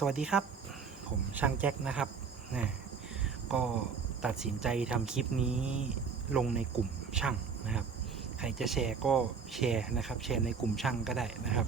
สวัสดีครับ ผมช่างแจ็คนะครับนะก็ตัดสินใจทำคลิปนี้ลงในกลุ่มช่างนะครับ ใครจะแชร์ก็แชร์นะครับ แชร์ในกลุ่มช่างก็ได้นะครับ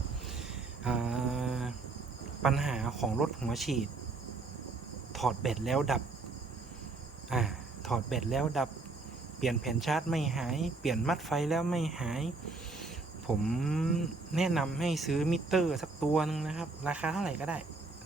ปัญหาของรถหัวฉีด ถอดแบตแล้วดับอ่าถอดแบตแล้วดับ เปลี่ยนแผ่นชาร์จไม่หาย เปลี่ยนมัดไฟแล้วไม่หาย ผมแนะนำให้ซื้อมิเตอร์สักตัวหนึงนะครับ ราคาเท่าไหร่ก็ได้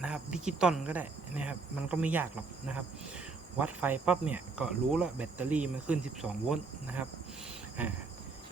นะครับดิจิตอลก็ได้นะครับ มันก็ไม่ยากหรอกนะครับ วัดไฟปั๊บเนี่ยก็รู้ละแบตเตอรี่มันขึ้น 12 โวลต์นะครับอ่า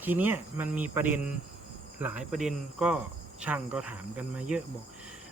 ทีเนี้ยมันมีประเด็นหลายประเด็นก็ช่างก็ถามกันมาเยอะบอก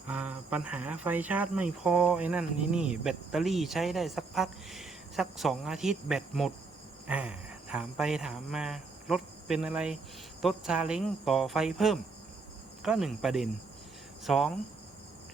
อปัญหาไฟชาร์จไม่พอไอ้นั่นนี่นี่แบตเตอรี่ใช้ได้สักพักสักสองอาทิตย์แบตหมดอ่าถามไปถามมารถเป็นอะไรรถซาเล้งต่อไฟเพิ่ม ก็หนึ่งประเด็นสอง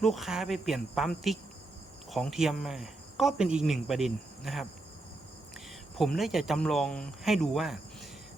ลูกค้าไปเปลี่ยนปั๊มติ๊กของเทียมมา ก็เป็นอีกหนึ่งประเด็นนะครับ ผมได้จะจำลองให้ดูว่า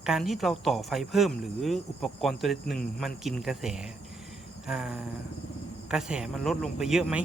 การที่เราต่อไฟเพิ่มหรืออุปกรณ์ตัวหนึ่งมันกินกระแสกระแสมันลดลงไปเยอะไหม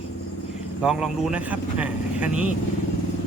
ลองลองดูนะครับ อ่าคันนี้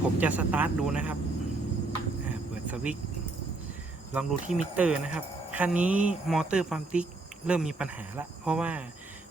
ผมจะสตาร์ทดูนะครับ อ่า เปิดสวิตช์ ลองดูที่มิเตอร์นะครับ คันนี้มอเตอร์ปั๊มติ๊กเริ่มมีปัญหาละ เพราะว่า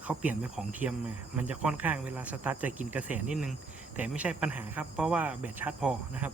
เขาเปลี่ยนเป็นของเทียมมา มันจะค่อนข้างเวลาสตาร์ทจะกินกระแสนิดนึง แต่ไม่ใช่ปัญหาครับ เพราะว่าแบตชาร์จพอนะครับ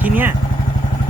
ทีเนี้ย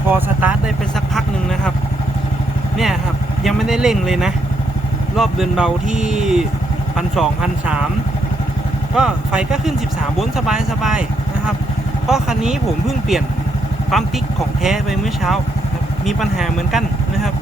พอสตาร์ทได้ไปสักพักหนึ่งนะครับ เนี่ยครับยังไม่ได้เร่งเลยนะ รอบเดินเบาที่พันสองพันสามก็ไฟก็ขึ้น 13โวลต์สบายสบายๆนะครับ เพราะคันนี้ผมเพิ่งเปลี่ยนปั๊มติ๊กของแท้ไปเมื่อเช้า มีปัญหาเหมือนกันนะครับ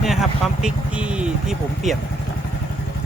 เนี่ยครับปั๊มติ๊กที่ที่ผมเปลี่ยน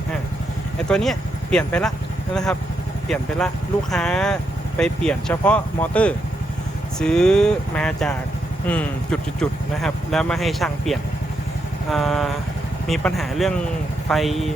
อ่าไอตัวเนี้ยเปลี่ยนไปละนะครับ เปลี่ยนไปละลูกค้าไปเปลี่ยนเฉพาะมอเตอร์ ซื้อมาจากอืมจุดๆนะครับ แล้วมาให้ช่างเปลี่ยนอ่ามีปัญหาเรื่องไฟ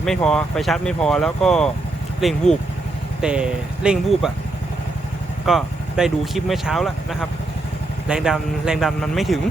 ไม่พอไฟชาร์จไม่พอแล้วก็เร่งวูบแต่เร่งวูบอะก็ได้ดูคลิปเมื่อเช้าแล้วนะครับ แรงดันแรงดันมันไม่ถึง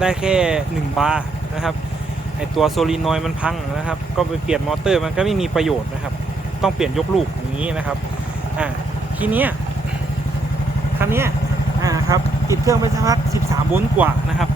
ได้แค่ 1 บาร์นะครับ ไอตัวโซลีนอยมันพังนะครับ ก็ไปเปลี่ยนมอเตอร์มันก็ไม่มีประโยชน์นะครับ ต้องเปลี่ยนยกลูกอย่างนี้นะครับอ่าทีเนี้ยคันเนี้ยอ่าครับติดเครื่องไปสักพัก 13 โวลต์กว่านะครับ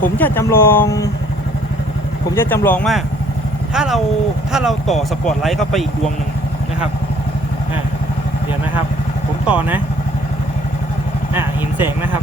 ผมจะจำลอง ผมจะจำลองว่า ถ้าเราถ้าเราต่อสปอตไลท์เข้าไปอีกดวงหนึ่งนะครับอ่าเดี๋ยวนะครับ ผมต่อนะอ่าเห็นแสงนะครับ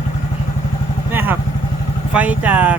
เนี่ยครับ ไฟจาก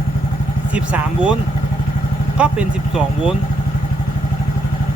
13 โวลต์ ก็เป็น 12 โวลต์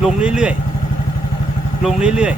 ลงเรื่อยๆ ลงเรื่อย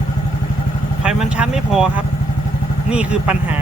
ๆไฟมันชาร์จไม่พอครับ นี่คือปัญหา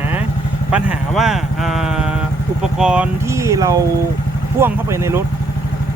ปัญหาว่าอ,อุปกรณ์ที่เราพ่วงเข้าไปในรถ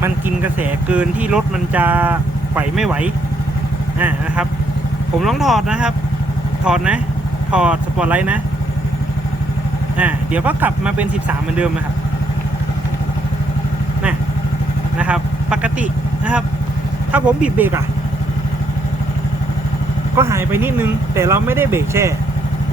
มันกินกระแสเกินที่รถมันจะไหวไม่ไหวอ่านะครับ ผมลองถอดนะครับ ถอดนะ ถอดสปอตไลท์นะอ่าเดี๋ยวก็กลับมาเป็น 13 เหมือนเดิมนะครับนะนะครับ ปกตินะครับ ถ้าผมบีบเบรกอะ ก็หายไปนิดนึง แต่เราไม่ได้เบรกแช่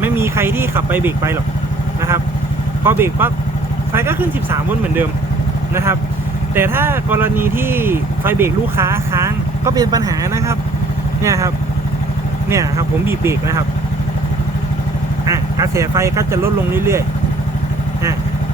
ไม่มีใครที่ขับไปเบรกไปหรอกนะครับ พอเบรกปั๊บไฟก็ขึ้น 13โวลต์เหมือนเดิมนะครับ แต่ถ้ากรณีที่ไฟเบรกลูกค้าค้างก็เป็นปัญหานะครับ เนี่ยครับ เนี่ยครับผมบีบเบรกนะครับอะกระแสไฟก็จะลดลงเรื่อยๆอะ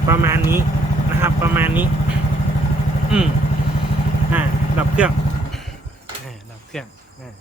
ประมาณนี้นะครับ ประมาณนี้ อืม ดับเครื่องอ่าดับเครื่องอ่า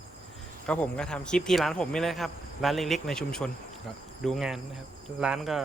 ก็ผมก็ทำคลิปที่ร้านผมไม่เลยครับ ร้านเล็กๆในชุมชนก็ดูงานนะครับ ร้านก็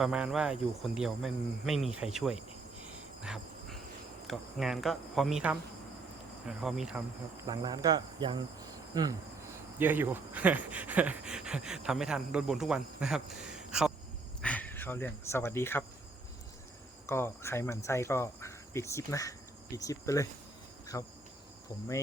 ประมาณว่าอยู่คนเดียวไม่ไม่มีใครช่วยนะครับ ก็งานก็พอมีทำอ่าพอมีทำครับ หลังร้านก็ยัง อืมเยอะอยู่ทำไม่ทันโดนบ่นทุกวันนะครับ เขาเข้าเรื่องสวัสดีครับ ก็ใครหมั่นไส้ก็ปิดคลิปนะ ปิดคลิปไปเลย ครับ ผมไม่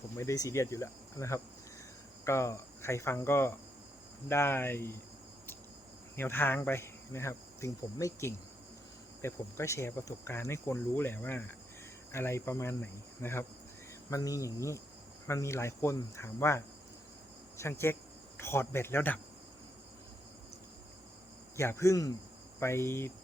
ผมไม่ได้ซีเรียสอยู่แล้วนะครับ ก็ใครฟังก็ได้แนวทางไปนะครับ ถึงผมไม่เก่ง แต่ผมก็แชร์ประสบการณ์ให้คนรู้แหละว่า อะไรประมาณไหนนะครับ มันมีอย่างนี้มันมีหลายคนถามว่าช่างเจ๊กถอดแบตแล้วดับ อย่าพึ่งไป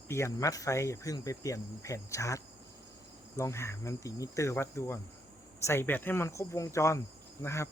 เปลี่ยนมัดไฟ อย่าพึ่งไปเปลี่ยนแผ่นชาร์จ ลองหามันติมิเตอร์วัดดูก่อนใส่แบตให้มันครบวงจรนะครับ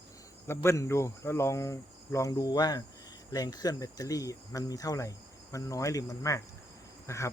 แล้วเบิ้ลดูแล้วลองลองดูว่าแรงเคลื่อนแบตเตอรี่มันมีเท่าไหร่ มันน้อยหรือมันมากนะครับ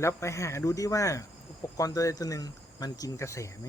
แล้วไปหาดูดิว่าอุปกรณ์ตัวใดตัวหนึ่งมันกินกระแสไหม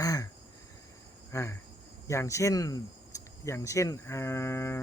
อ่า อ่า อย่างเช่น อย่างเช่น อ่า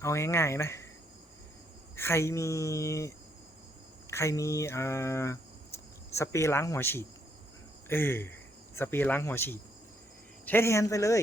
เอาง่ายๆนะ ใครมี ใครมี อ่า สเปรย์ล้างหัวฉีด เออ สเปรย์ล้างหัวฉีด ใช้แทนไปเลย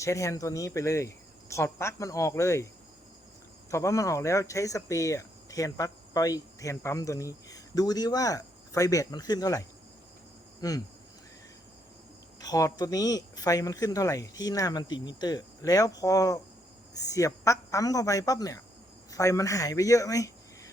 ใช้แทนตัวนี้ไปเลย ถอดปลั๊กมันออกเลย ถอดปลั๊กมันออกแล้วใช้สเปรย์แทนปลั๊กไปแทนปั๊มตัวนี้ ดูดิว่าไฟเบสมันขึ้นเท่าไหร่ อืม ถอดตัวนี้ไฟมันขึ้นเท่าไหร่ที่หน้ามันติมิเตอร์ แล้วพอเสียบปลั๊กปั๊มเข้าไปปั๊บเนี่ย ไฟมันหายไปเยอะไหม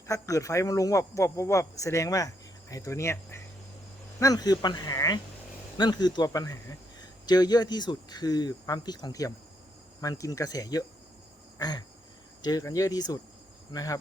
ถ้าเกิดไฟมันลงวับวับวับวับแสดงว่าไอ้ตัวเนี้ย นั่นคือปัญหา นั่นคือตัวปัญหา เจอเยอะที่สุดคือปั๊มติ๊กของเทียม มันกินกระแสเยอะ อ่า เจอกันเยอะที่สุดนะครับ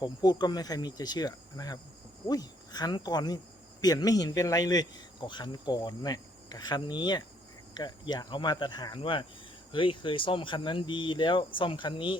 ผมพูดก็ไม่ใครมีจะเชื่อนะครับ อุ้ยคันก่อนนี่เปลี่ยนไม่เห็นเป็นไรเลย ก็คันก่อนนะ่ะกับคันนี้อะก็อย่าเอามาตรฐานว่า เฮ้ยเคยซ่อมคันนั้นดีแล้วซ่อมคันนี้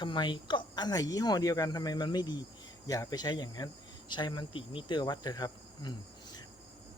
ทำไมก็อะไรยี่ห้อเดียวกันทำไมมันไม่ดี อย่าไปใช้อย่างนั้น ใช้มันติมิเตอร์วัดเถอะครับ อืม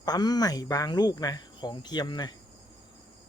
ปั๊มใหม่บางลูกนะ ของเทียมนะ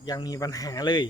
ยังมีปัญหาเลย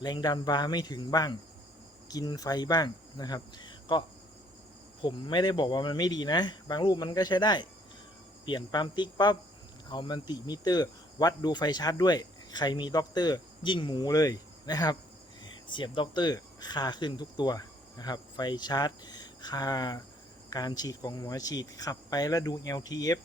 แรงดันบาร์ไม่ถึงบ้าง กินไฟบ้างนะครับ ก็ผมไม่ได้บอกว่ามันไม่ดีนะ บางรูปมันก็ใช้ได้ เปลี่ยนปั๊มติ๊กปั๊บเอามันติมิเตอร์ วัดดูไฟชาร์จด้วย ใครมีด็อกเตอร์ ยิ่งหมูเลยนะครับ เสียบด็อกเตอร์คาขึ้นทุกตัวนะครับ ไฟชาร์จคาการฉีดของหัวฉีดขับไปแล้วดู LTF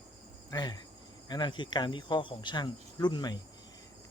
อ่า อันนั้นคือการวิเคราะห์ของช่างรุ่นใหม่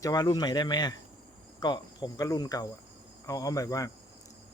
จะว่ารุ่นใหม่ได้ไหมอะก็ผมก็รุ่นเก่าอะเอาเอาแบบว่า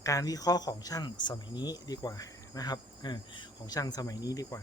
การวิเคราะห์ของช่างสมัยนี้ดีกว่านะครับอาของช่างสมัยนี้ดีกว่า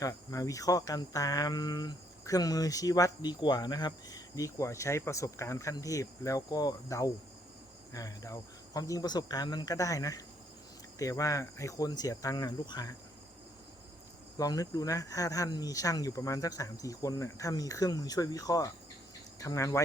ก็มาวิเคราะห์กันตามเครื่องมือชี้วัดดีกว่านะครับ ดีกว่าใช้ประสบการณ์ขั้นเทพแล้วก็เดาอ่าเดาความจริงประสบการณ์มันก็ได้นะ แต่ว่าไอคนเสียตังค์ลูกค้า ลองนึกดูนะ ถ้าท่านมีช่างอยู่ประมาณสักสามสี่คนน่ะถ้ามีเครื่องมือช่วยวิเคราะห์ทำงานไว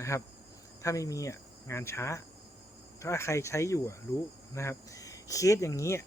นะครับ ถ้าไม่มีอะงานช้า ถ้าใครใช้อยู่อะรู้นะครับ เคสอย่างนี้อะ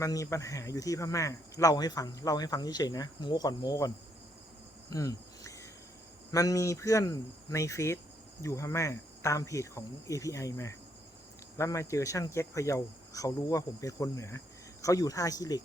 มันมีปัญหาอยู่ที่พม่าเล่าให้ฟังเล่าให้ฟังเฉยๆนะโม้ก่อนโม้ก่อน อืม มันมีเพื่อนในเฟซอยู่พม่าตามเพจของ API มา แล้วมาเจอช่างแจ็คพะเยา เขารู้ว่าผมเป็นคนเหนือ เขาอยู่ท่าขี้เหล็ก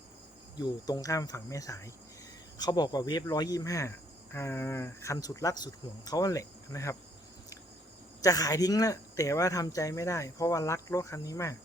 อยู่ตรงข้ามฝั่งแม่สาย เขาบอกว่าเวฟร้อยยี่ห้าคันสุดรักสุดห่วงเขาแหละนะครับ จะขายทิ้งแล้วแต่ว่าทำใจไม่ได้ เพราะว่ารักรถคันนี้มาก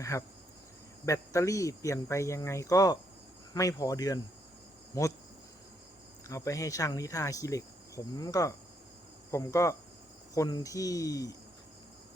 นะครับ แบตเตอรี่เปลี่ยนไปยังไงก็ไม่พอเดือนหมด เอาไปให้ช่างที่ท่าขี้เหล็ก ผมก็ผมก็คนที่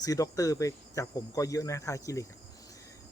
ซื้อด็อกเตอร์ไปจากผมก็เยอะนะท่าขี้เหล็ก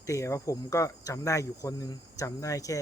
แต่ว่าผมก็จำได้อยู่คนนึงจำได้แค่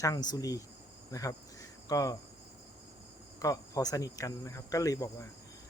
ช่างสุรีนะครับ ก็ก็พอสนิทกันนะครับ ก็เลยบอกว่า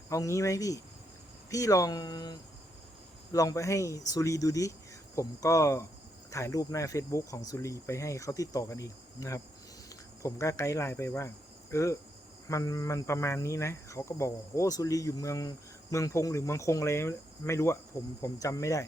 เอางี้ไหมพี่ พี่ลองลองไปให้สุรีดูดิ ผมก็ถ่ายรูปหน้า Facebook ของสุรีไปให้เขาติดต่อกันเองนะครับ ผมก็ไกด์ไลน์ไปว่า เออ มันมันประมาณนี้นะ เขาก็บอกโอ้สุรีอยู่เมืองเมืองพงหรือเมืองคงอะไรไม่รู้อะผมผมจำไม่ได้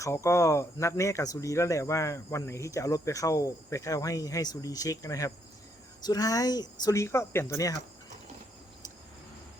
เขาก็นัดแน่กับสุรีแล้วแหละว่าวันไหนที่จะเอารถไปเข้าไปเข้าให้ให้สุรีเช็คนะครับ สุดท้ายสุรีก็เปลี่ยนตัวเนี้ยครับ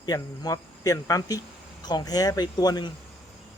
เปลี่ยนมอดเปลี่ยนปั๊มติ๊กของแท้ไปตัวหนึ่ง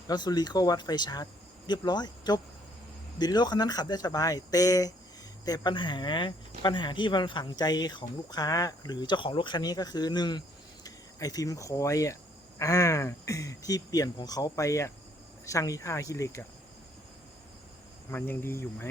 แล้วสุรีก็วัดไฟชาร์จ เรียบร้อย จบดินรถคันนั้นขับได้สบายแต่แต่ปัญหาปัญหาที่มันฝังใจของลูกค้าหรือเจ้าของรถคันนี้ก็คือหนึ่งไอฟิล์มคอยอะอ่า ที่เปลี่ยนของเขาไปอะช่างนิท่าคิเหล็กอะ มันยังดีอยู่ไหม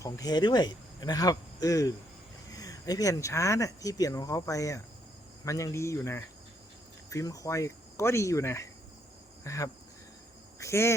ของแท้ด้วยนะครับ เออ ไอแผ่นชาร์จอะที่เปลี่ยนของเขาไปอะมันยังดีอยู่นะ ฟิล์มคอยก็ดีอยู่นะนะครับ แค่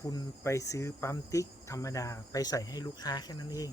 คุณไปซื้อปั๊มติ๊กธรรมดาไปใส่ให้ลูกค้าแค่นั้นเอง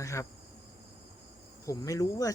นะครับ ผมไม่รู้ว่า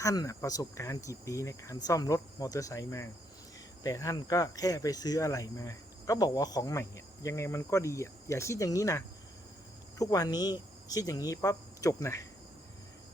ท่านน่ะประสบการณ์กี่ปีในการซ่อมรถมอเตอร์ไซค์มา แต่ท่านก็แค่ไปซื้ออะไรมา ก็บอกว่าของใหม่อะยังไงมันก็ดีอะอย่าคิดอย่างนี้นะทุกวันนี้คิดอย่างนี้ปั๊บจบนะ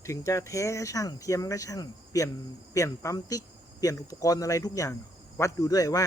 ถึงจะแท้ช่างเทียมก็ช่างเปลี่ยนเปลี่ยนปั๊มติ๊กเปลี่ยนอุปกรณ์อะไรทุกอย่าง วัดดูด้วยว่า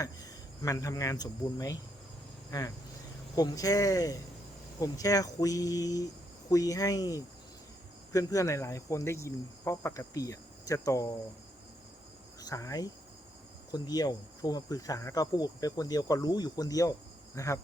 มันทำงานสมบูรณ์ไหมอ่าผมแค่ ผมแค่คุยคุยให้เพื่อนๆหลาย ๆ คนได้ยิน เพราะปกติอะจะต่อสาย คนเดียวโทรมาปรึกษาก็พูดไปคนเดียวก็รู้อยู่คนเดียวนะครับ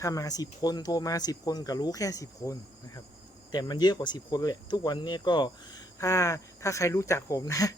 ถ้ามาสิบคนโทรมาสิบคนก็รู้แค่สิบคนนะครับ แต่มันเยอะกว่าสิบคนเลยทุกวันเนี่ยก็ถ้าถ้าใครรู้จักผมนะ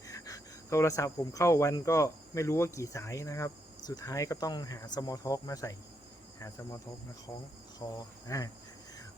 โทรศัพท์ผมเข้าวันก็ไม่รู้ว่ากี่สายนะครับ สุดท้ายก็ต้องหา small talk มาใส่ หา small talk มาคล้องคออ่า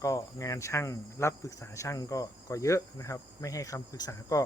ก็งานช่างรับปรึกษาช่างก็ก็เยอะนะครับ ไม่ให้คำปรึกษาก็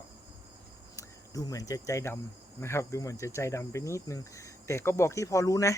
ดูเหมือนจะใจดำ นะครับ ดูเหมือนจะใจดำไปนิดนึง แต่ก็บอกที่พอรู้นะ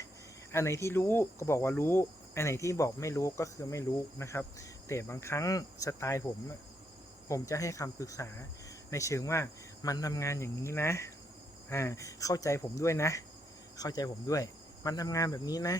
อันไหนที่รู้ก็บอกว่ารู้ อันไหนที่บอกไม่รู้ก็คือไม่รู้นะครับ แต่บางครั้งสไตล์ผม ผมจะให้คำปรึกษาในเชิงว่ามันทำงานอย่างนี้นะ อ่า เข้าใจผมด้วยนะ เข้าใจผมด้วย มันทำงานแบบนี้นะ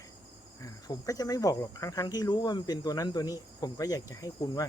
อ่าผมก็จะไม่บอกหรอกทั้งทั้งที่รู้ว่ามันเป็นตัวนั้นตัวนี้ ผมก็อยากจะให้คุณว่า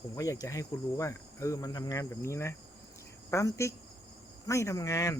ผมก็อยากจะให้คุณรู้ว่า เออ มันทำงานแบบนี้นะปั๊มติ๊กไม่ทำงาน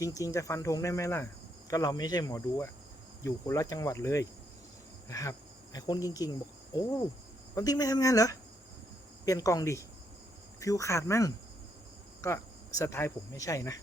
จริง ๆ จะฟันธงได้ไหมล่ะ ก็เราไม่ใช่หมอดูอะอยู่คนละจังหวัดเลยนะครับไอ้คนจริงๆบอก โอ้ปั๊มติ๊กไม่ทำงานเหรอ เปลี่ยนกล่องดิ ฟิวขาดมั่ง ก็สไตล์ผมไม่ใช่นะ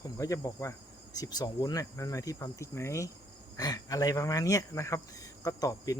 ผมก็จะบอกว่า 12โวลต์น่ะมันมาที่ปั๊มติ๊กไหมอะไรประมาณนี้นะครับ ก็ตอบเป็น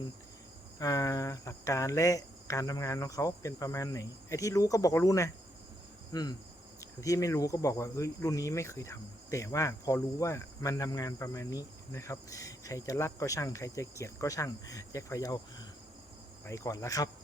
หลักการและการทำงานของเขาเป็นประมาณไหน ไอ้ที่รู้ก็บอกว่ารู้นะ อืม ที่ไม่รู้ก็บอกว่าเอ้ยรุ่นนี้ไม่เคยทำแต่ว่าพอรู้ว่ามันทำงานประมาณนี้นะครับ ใครจะรักก็ช่าง ใครจะเกลียดก็ช่างแจ็คพะเยาไปก่อนแล้วครับ